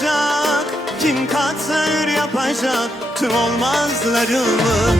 kalacak Kim katır yapacak? Tüm olmazlarımı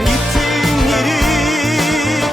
Gittiğin yeri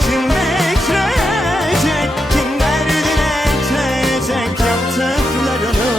kim bekleyecek? Kim derdine ekleyecek yaptıklarını?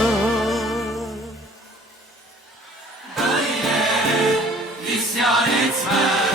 Böyle isyan etmez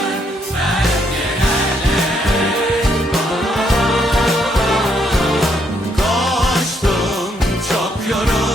You're no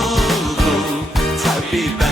be back.